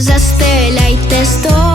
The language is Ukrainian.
застеляйте сто.